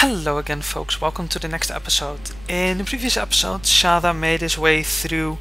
Hello again folks, welcome to the next episode. In the previous episode, Shatha made his way through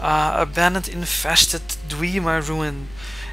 uh, abandoned infested Dwemer ruin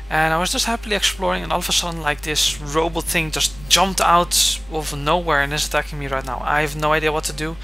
and I was just happily exploring and all of a sudden like this robot thing just jumped out of nowhere and is attacking me right now. I have no idea what to do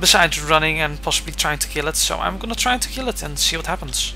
besides running and possibly trying to kill it so I'm gonna try to kill it and see what happens.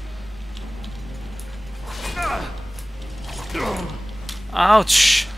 Ouch!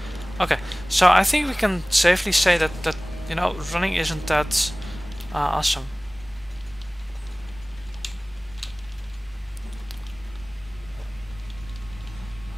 Okay, so I think we can safely say that, that you know, running isn't that uh, awesome.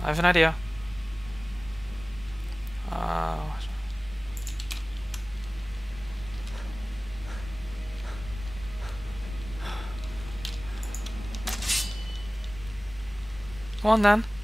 I have an idea. Uh, Come on then.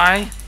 は。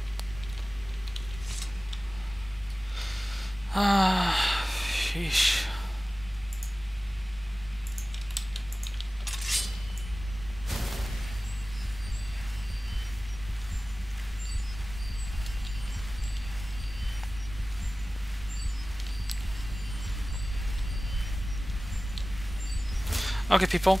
Okay people,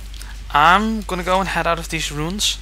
I'm gonna go and head out of these ruins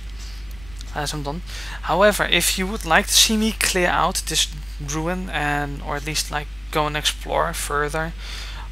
as I'm done. However, if you would like to see me clear out this ruin and or at least like go and explore further,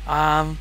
um,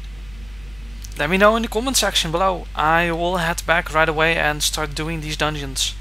let me know in the comment section below. I will head back right away and start doing these dungeons.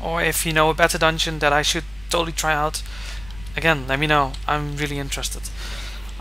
Or if you know a better dungeon that I should totally try out, again, let me know. I'm really interested.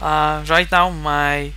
Uh, right now, my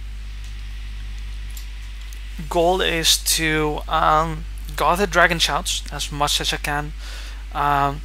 goal is to um, gather dragon shouts as much as I can. Um,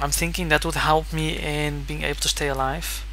I'm thinking that would help me in being able to stay alive.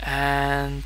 And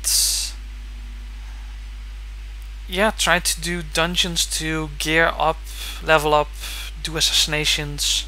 yeah, try to do dungeons to gear up, level up, do assassinations.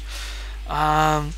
Um,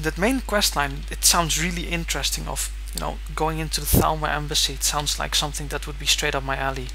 that main quest line, it sounds really interesting of, you know, going into the Thalmor embassy. It sounds like something that would be straight up my alley.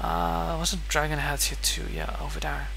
Uh, wasn't dragon head here too? Yeah, over there.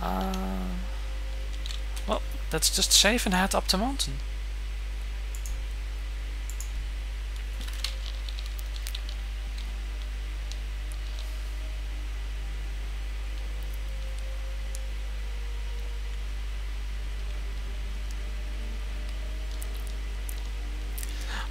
Uh, well, let's just save and head up the mountain.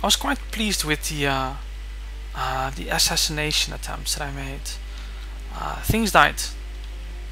I was quite pleased with the uh, uh, the assassination attempts that I made. Uh, things died.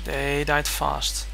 They died fast.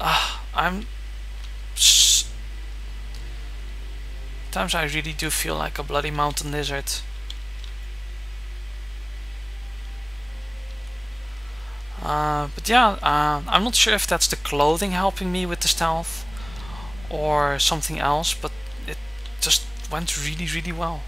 Uh, I'm... Times I really do feel like a bloody mountain lizard. Uh, but yeah, uh, I'm not sure if that's the clothing helping me with the stealth or something else, but it just went really, really well.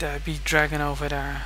The big dragon over there.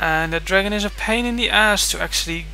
And that dragon is a pain in the ass to actually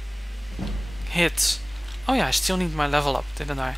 hit. Oh yeah, I still need my level up, didn't I?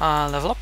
Uh, level up.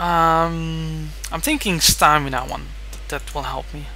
Um, I'm thinking stamina one. That will help me.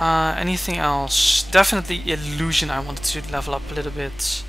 uh, anything else? Definitely illusion. I wanted to level up a little bit.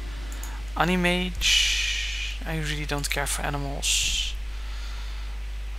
Animage. I really don't care for animals.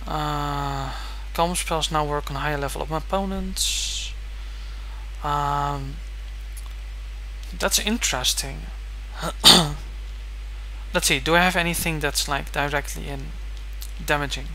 Uh, calm spells now work on higher level of opponents. Um, that's interesting. Let's see, do I have anything that's like directly in damaging?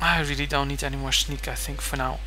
I really don't need any more sneak I think for now.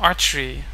Archery.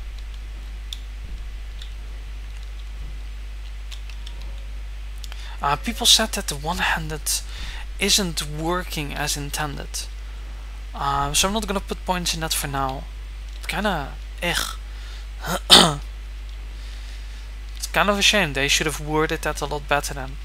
Uh, people said that the one-handed isn't working as intended. Uh, so I'm not gonna put points in that for now. Kinda ech. it's kind of a shame. They should have worded that a lot better then.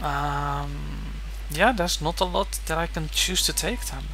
Um, yeah, there's not a lot that I can choose to take then.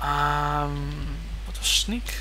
Um, what was sneak?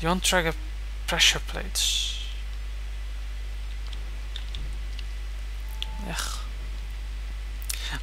You want to trigger pressure plates. Ugh.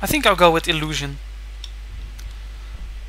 I think I'll go with illusion.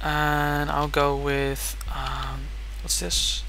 And I'll go with um, what's this?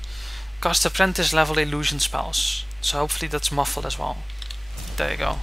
Cast apprentice level illusion spells. So hopefully that's muffled as well. There you go.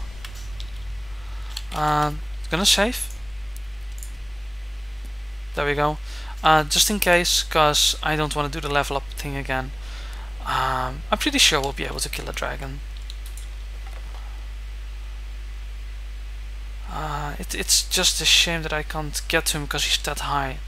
Uh, gonna save. There we go. Uh, just in case, because I don't want to do the level up thing again. Um, I'm pretty sure we'll be able to kill a dragon. Uh, it, it's just a shame that I can't get to him because he's that high.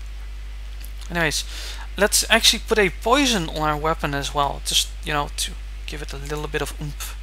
Anyways, let's actually put a poison on our weapon as well, just, you know, to give it a little bit of oomph.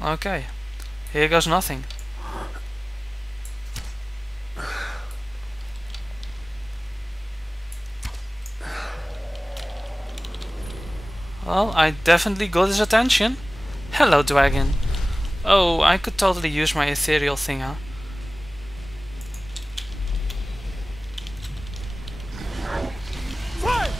Okay, here goes nothing. Well, I definitely got his attention. Hello, dragon. Oh, I could totally use my ethereal thing, huh?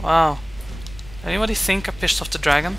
Wow. Anybody think I pissed off the dragon?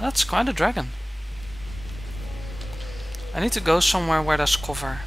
That's quite a dragon. I need to go somewhere where there's cover.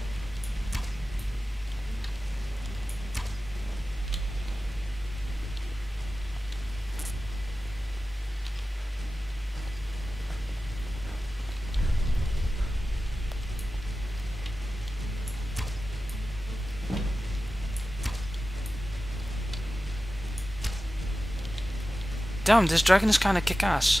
Damn, this dragon is kinda kick-ass.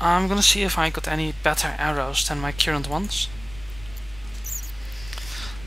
I'm gonna see if I got any better arrows than my current ones.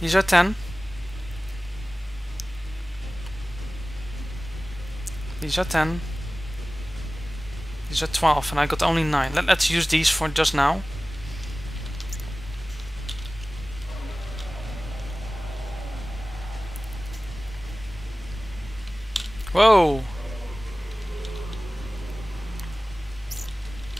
These are 10. These are 10. These are 12 and I got only 9. Let, let's use these for just now. Whoa!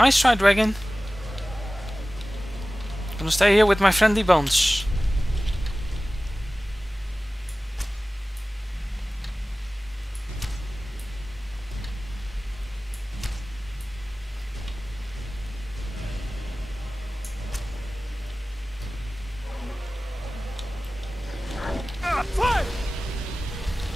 Nice try, dragon. Gonna stay here with my friendly bones.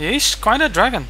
He's quite a dragon.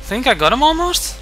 Think I got him almost?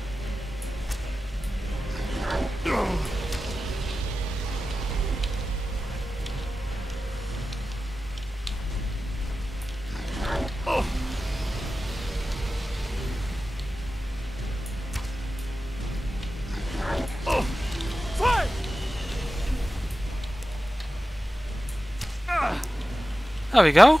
There we go.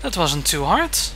That wasn't too hard. Let's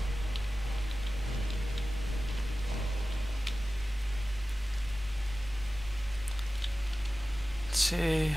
see.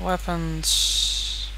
Weapons.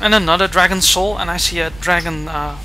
And another dragon soul, and I see a dragon uh,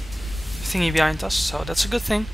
thingy behind us, so that's a good thing.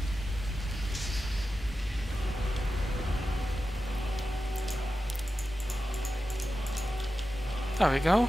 There we go.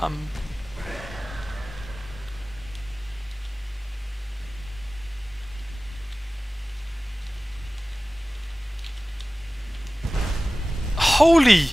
Um. Holy!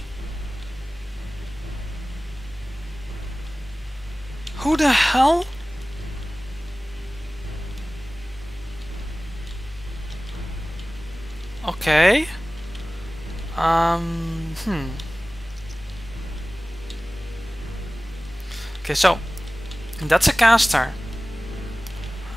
Who the hell? Okay. Um, hmm. Okay, so that's a caster.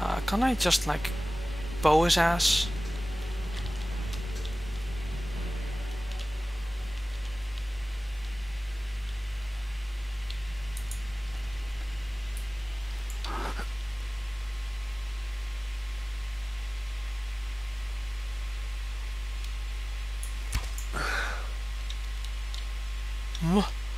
Uh, can I just like bow his ass?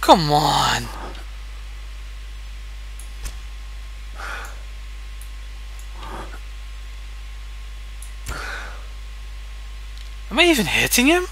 Come on. Am I even hitting him?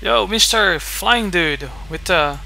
Yo, Mr. Flying Dude with the...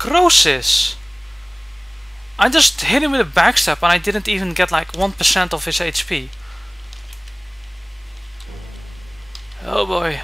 Krosis! I just hit him with a backstab and I didn't even get like 1% of his HP. Oh boy.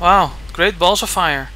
Wow, great balls of fire.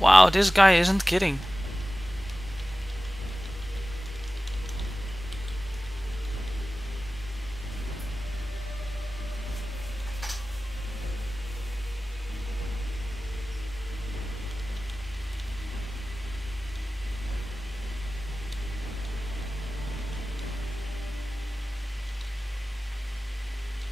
Wow, this guy isn't kidding.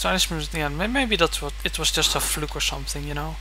The end. Maybe that's what it was just a fluke or something, you know.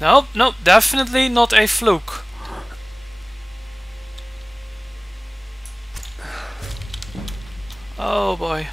Nope, nope, definitely not a fluke. Oh boy.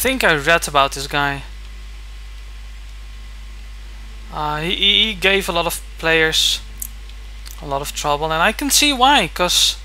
Think I read about this guy. Uh, he, he gave a lot of players a lot of trouble and I can see why, cause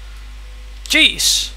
jeez.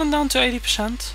Got down to 80%.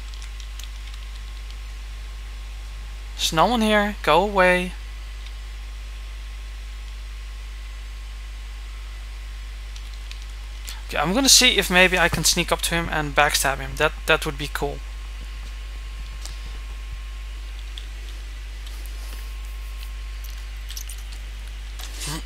There's no one here. Go away. Okay, I'm gonna see if maybe I can sneak up to him and backstab him. That that would be cool.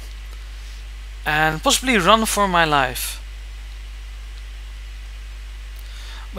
and possibly run for my life.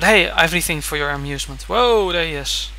But hey, everything for your amusement. Whoa, there he is.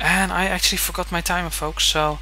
And I actually forgot my timer, folks, so...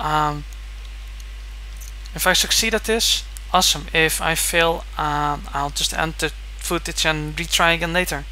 Um, If I succeed at this, awesome. If I fail, um, I'll just end the footage and retry again later.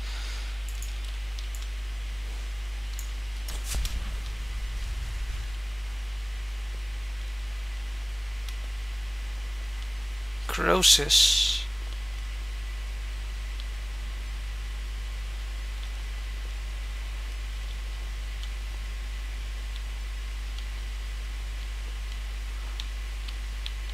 Krosis.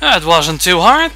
That wasn't too hard.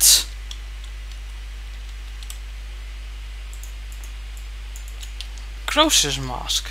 Krosis mask.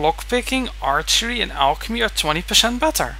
Lockpicking, archery and alchemy are 20% better.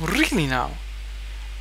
Really now?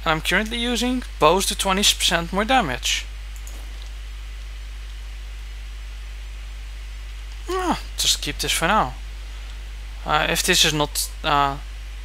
And I'm currently using bows to 20% more damage. Ah, just keep this for now. Uh, if this is not uh,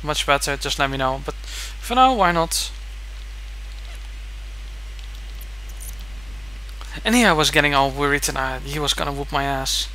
much better, just let me know. But for now, why not? And here I was getting all worried and uh, he was gonna whoop my ass.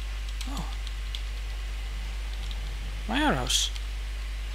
Oh. My arrows.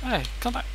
Hey, come back.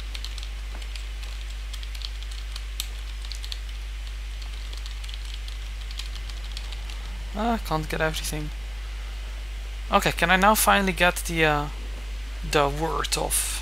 Ah, can't get everything. Okay, can I now finally get the uh, the word of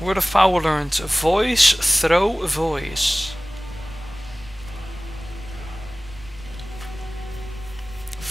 word of power learned voice throw voice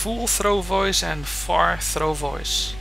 full throw voice and far throw voice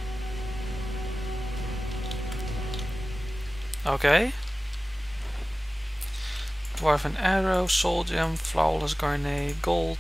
okay Dwarven Arrow, Soul Gem, Flawless Garnet, Gold,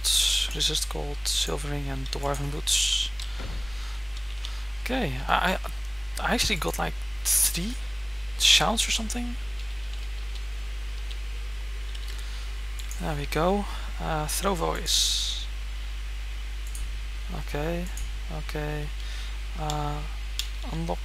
Resist Gold, Silvering and Dwarven Boots. Okay, I, I actually got like three shouts or something. There we go. Uh, throw voice. Okay, okay. Uh, unlock.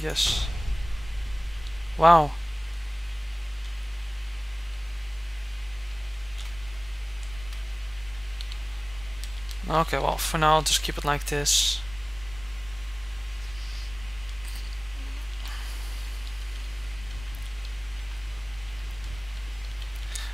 Yes. Wow. Okay, well, for now, I'll just keep it like this.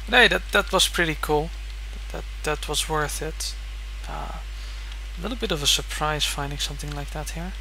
But hey, that, that was pretty cool. That, that was worth it. Uh, a little bit of a surprise finding something like that here.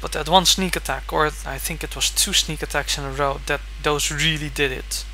But that one sneak attack, or I think it was two sneak attacks in a row, that those really did it.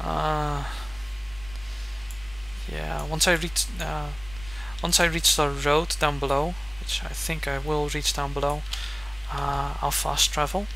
Uh, yeah, once I reach uh, once I reach the road down below, which I think I will reach down below, uh, I'll fast travel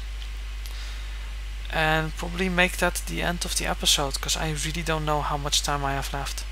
and probably make that the end of the episode because I really don't know how much time I have left.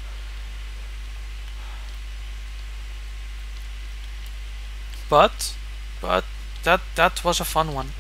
but but that that was a fun one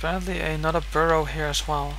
apparently another burrow here as well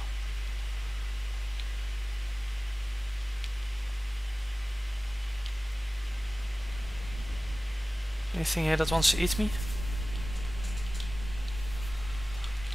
anything here that wants to eat me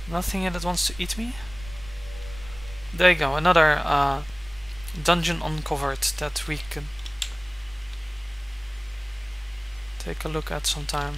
Nothing here that wants to eat me? There you go, another uh, dungeon uncovered that we can take a look at sometime.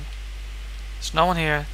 There's no one here.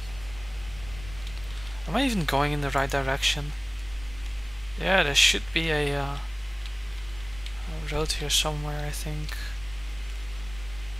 Am I even going in the right direction? Yeah, there should be a, uh, a road here somewhere, I think.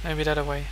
Maybe that away.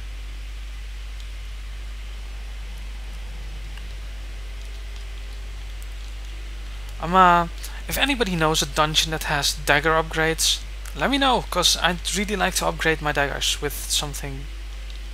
I'm uh, if anybody knows a dungeon that has dagger upgrades, let me know, because I'd really like to upgrade my daggers with something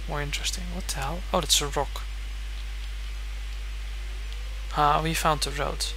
more interesting. What the hell? Oh, that's a rock. Ah, we found the road.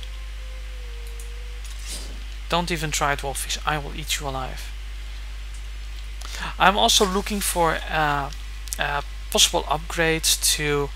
Don't even try it, Wolfies. I will eat you alive. I'm also looking for uh, uh, possible upgrades to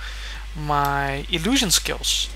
my illusion skills.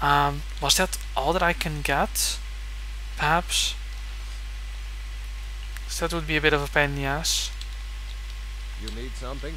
Um, was that all that I can get? Perhaps? So that would be a bit of a pain in the ass. You need something?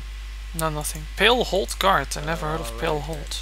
No, nothing. Pale Hold Guard. I never heard of Pale Alright. Hold.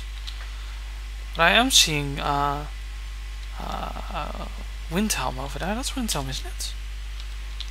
But I am seeing uh, uh, uh, Windhelm over there. That's Windhelm, isn't it?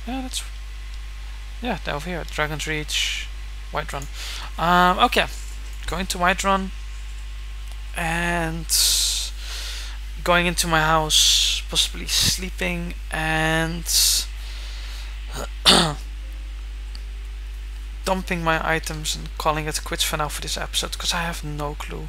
Yeah, that's... Yeah, they're over here. Dragon's Reach, Whiterun. Um, okay. Going to Whiterun. And... Going into my house. Possibly sleeping. And... dumping my items and calling it quits for now for this episode because I have no clue.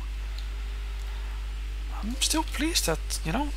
I'm still pleased that, you know,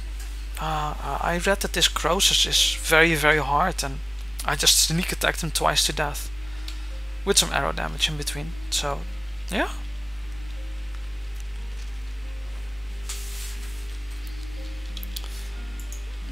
uh, I read that this Krosis is very, very hard and I just sneak attacked him twice to death with some arrow damage in between. So, yeah.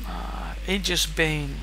Uh, Aegis Bane.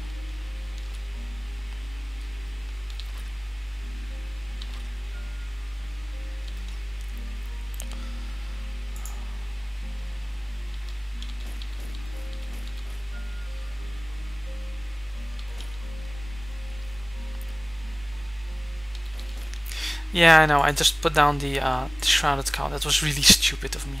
Yeah, I know. I just put down the, uh, the shrouded cow. That was really stupid of me.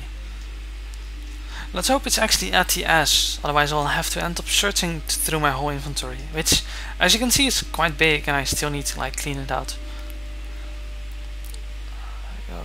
Let's hope it's actually at the S, otherwise I'll have to end up searching through my whole inventory, which, as you can see, is quite big, and I still need to like clean it out.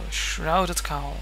Shrouded cowl.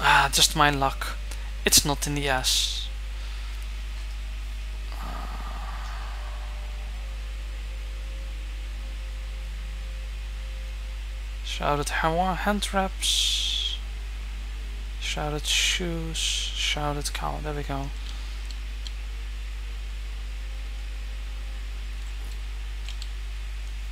Ah, just my luck. It's not in the S. Shrouded ha- hand wraps. Shrouded shoes. Shrouded cowl. There we go.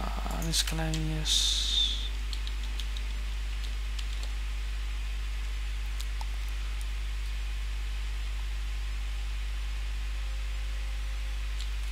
Uh, miscellaneous.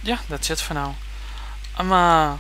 Yeah, that's it for now. I'm uh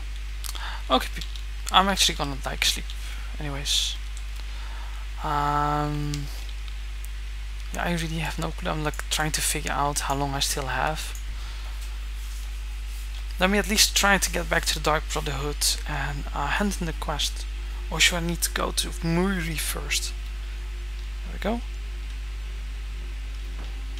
okay. I'm actually gonna like sleep, anyways. Um, yeah, I really have no clue. I'm like trying to figure out how long I still have. Let me at least try to get back to the Dark Brotherhood and uh, hand in the quest. Or should I need to go to Muiri first? There we go.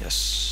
Yes.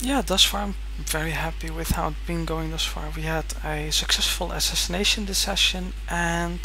yeah, thus far I'm very happy with how it's been going thus far. We had a successful assassination this session and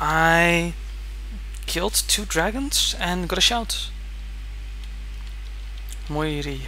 I killed two dragons and got a shout. Muiri.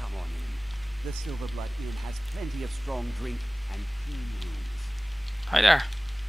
Come on in. The Silverblood Inn has plenty of strong drink and clean rooms. Hi there.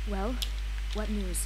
Well, what news?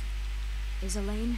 Is Alain?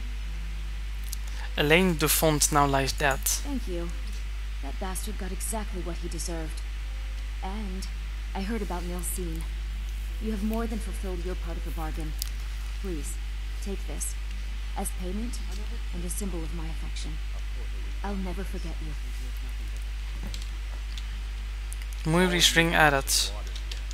Elaine de Font now lies dead. Thank you. That bastard got exactly what he deserved. And I heard about Nilsine. You have more than fulfilled your part of the bargain. Please, take this. As payment and a symbol of my affection. I'll never forget you. Muiri's ring added.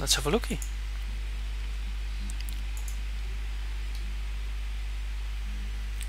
Let's have a looky.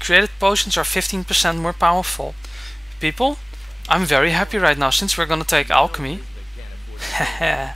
Created potions are 15% more powerful. People, I'm very happy right now since we're gonna take alchemy. Anyhow.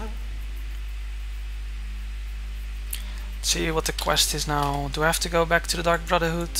see what the quest is now. Do I have to go back to the Dark Brotherhood?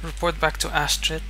Report back to Astrid.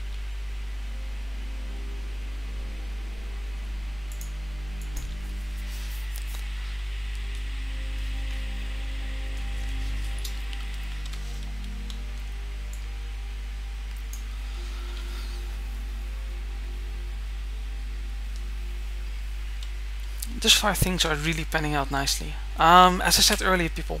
This far things are really panning out nicely. Um, as I said earlier, people,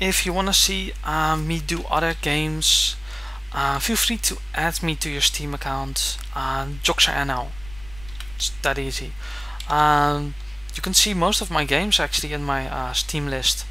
if you want to see um, me do other games, uh, feel free to add me to your Steam account, uh, JoxerNL. It's that easy. Um, you can see most of my games actually in my uh, Steam list.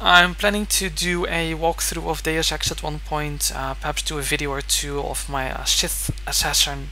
I'm planning to do a walkthrough of Deus Ex at one point, uh, perhaps do a video or two of my uh, Sith Assassin,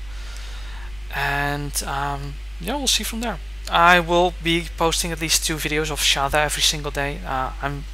and um, yeah, we'll see from there. I will be posting at least two videos of Shatha every single day. Uh, I'm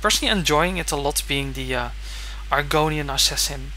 personally enjoying it a lot being the uh, Argonian assassin.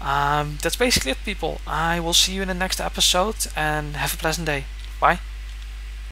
Um, that's basically it, people. I will see you in the next episode and have a pleasant day. Bye.